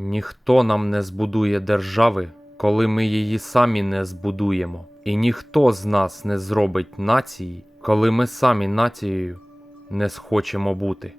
Ніхто нам не збудує держави, коли ми її самі не збудуємо. І ніхто з нас не зробить нації, коли ми самі нацією не схочемо бути.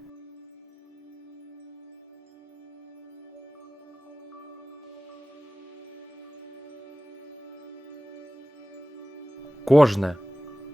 Кожне,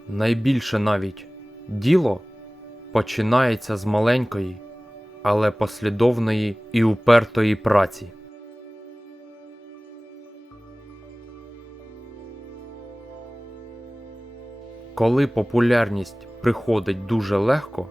найбільше навіть, діло починається з маленької, але послідовної і упертої праці. Коли популярність приходить дуже легко,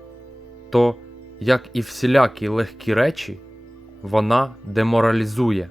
то, як і всілякі легкі речі, вона деморалізує.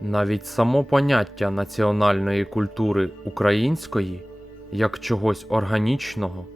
Навіть само поняття національної культури української як чогось органічного,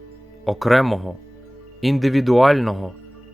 окремого, індивідуального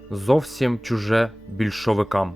зовсім чуже більшовикам.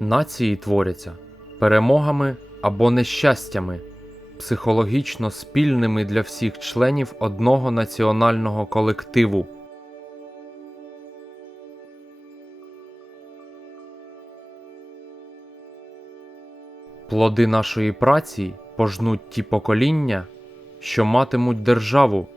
Нації творяться перемогами або нещастями, психологічно спільними для всіх членів одного національного колективу. Плоди нашої праці пожнуть ті покоління, що матимуть державу.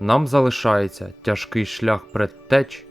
Нам залишається тяжкий шлях предтеч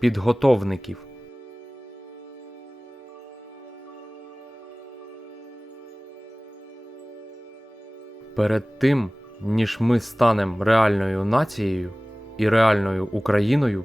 підготовників. Перед тим, ніж ми станемо реальною нацією і реальною Україною,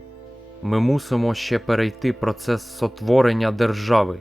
ми мусимо ще перейти процес сотворення держави.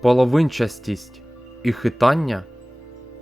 Половинчастість і хитання,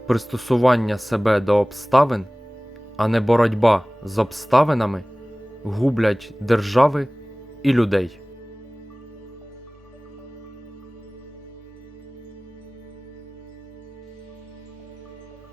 пристосування себе до обставин, а не боротьба з обставинами гублять держави і людей.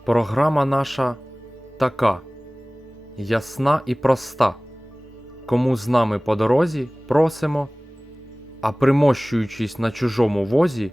Програма наша така ясна і проста. Кому з нами по дорозі просимо, а примощуючись на чужому возі,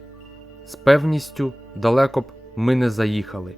з певністю далеко б ми не заїхали.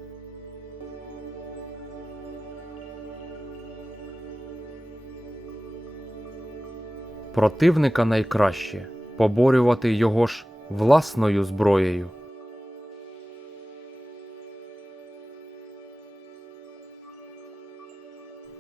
Противника найкраще поборювати його ж власною зброєю.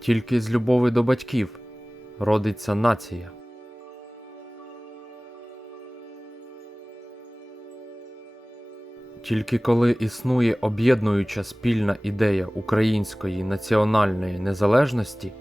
Тільки з любові до батьків родиться нація. Тільки коли існує об'єднуюча спільна ідея української національної незалежності,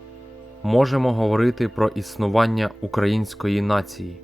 можемо говорити про існування української нації.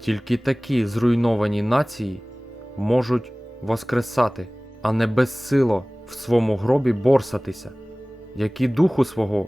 Тільки такі зруйновані нації можуть воскресати, а не безсило в своєму гробі борсатися, які духу свого,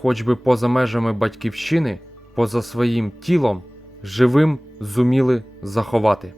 хоч би поза межами батьківщини, поза своїм тілом, живим зуміли заховати.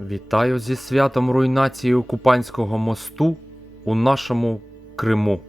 Вітаю зі святом руйнації Окупанського мосту у нашому Криму.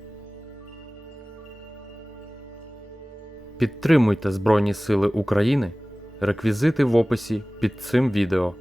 Підтримуйте Збройні Сили України. Реквізити в описі під цим відео.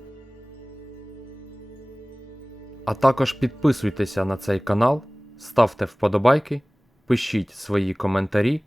А також підписуйтеся на цей канал, ставте вподобайки, пишіть свої коментарі.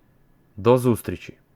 До зустрічі!